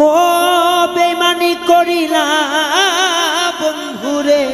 ও বেমানি করিলা বন্ধুরে।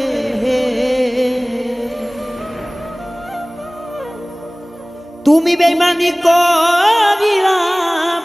তুমি বেমানি করিলা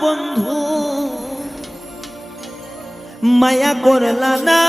বন্ধু। মায়া করলা না।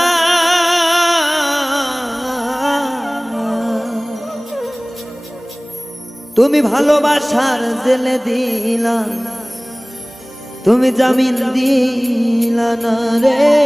তুমি ভালোবাসার জেলে দিলা। তুমি জামিন দিলা না রে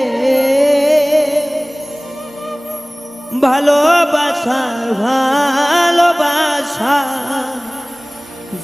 ভালোবাসার ভালোবাসা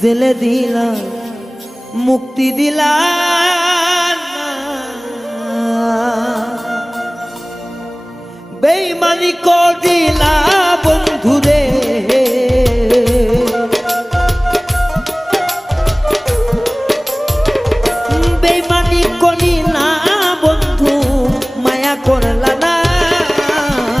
জেলে দিলা মুক্তি দিলা। বেইমানি করিলা বন্ধুরে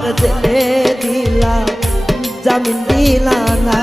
ভালোবাসার জেলে দিলা জামিন দিলা না।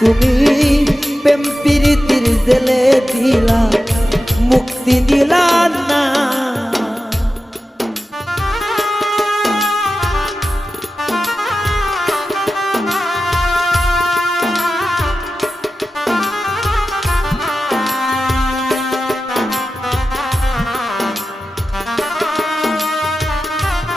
তুমি প্রেম প্রীতির জেলে দিলা।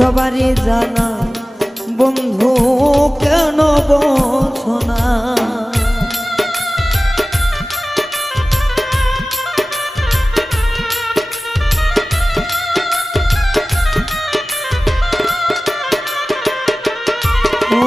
সবারই জানা, বন্ধু কেন বোঝো না? ও,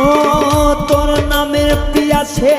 তোর নামের পিয়াসে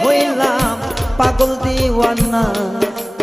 হইলাম পাগল দিওয়ানা,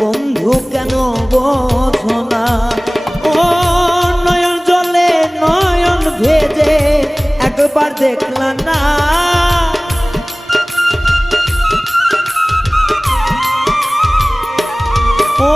বন্ধু কেন বোঝো একবার দেখলাম না। ও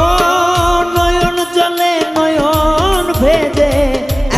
নয়ন জলে নয়ন ভেজে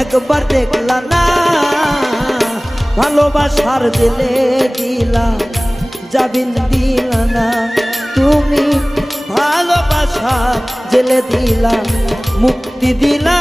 একবার দেখলা না। ভালোবাসার দিলে দিলা যাবিন দিলা না। তুমি ভালোবাসা জেলে দিলা, মুক্তি দিলা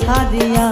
ছাড়িয়া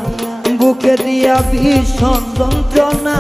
বুকে দিয়া ভীষণ যন্ত্রণা।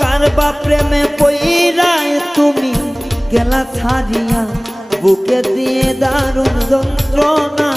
কারবা প্রেমে পইরায় তুমি গেলা ছাড়িয়া, বুকে দিয়ে দারুণ যন্ত্রণা।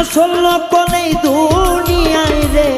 আসল কোনেই দুনিয়ায় রে।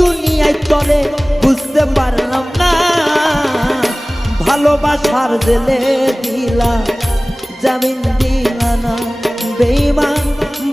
দুনিয়ায় তলে বুঝতে পারলাম না। ভালোবাসার জেলে দিলা, জামিন দিলা না বেইমান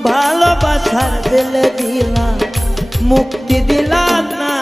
ভালোবাসার জেলে দিলা, মুক্তি দিলা না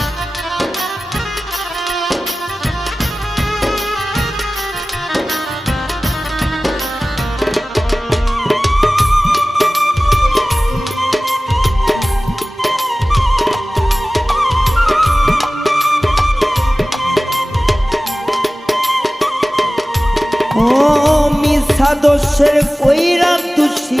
দোষের কইরা দোষী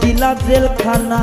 দিলা জেলখানা,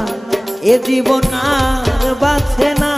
এ জীবন আর বাঁচে না।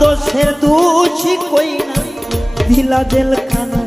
দোষের দোষী কইরা দিলা জেলখানা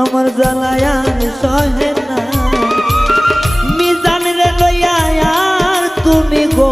আমার জ্বালায়ার সহে গো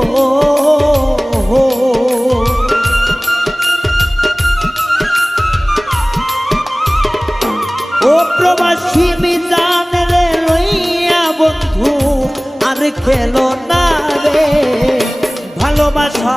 ও প্রবাসী মিজান রে লইয়া বন্ধু, আর খেলো না রে। ভালোবাসা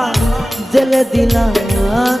জেলে দিলা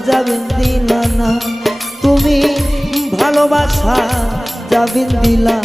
যাবেন দিলা না। তুমি ভালোবাসা, যাবেন দিলা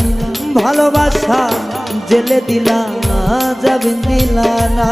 ভালোবাসা জেলে দিলা যাবেন দিলা না।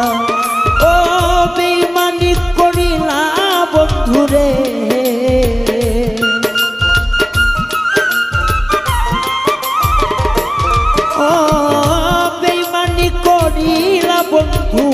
বন্ধু,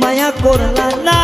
মায়া করলা না।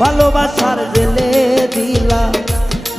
ভালোবাসার জেলে দিলা,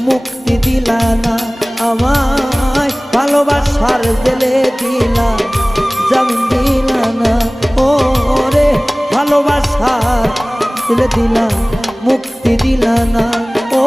মুক্তি দিলা না আমায়। ভালোবাসার জেলে দিলা, জামিন না। ও রে ভালোবাসার জেলে দিলা, মুক্তি দিলা না। ও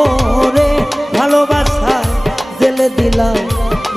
রে ভালোবাসার জেলে দিলা,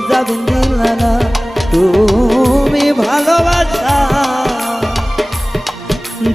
জামিন দিলা না।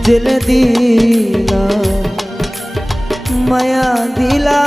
জেলে দিলা মায়া দিলা।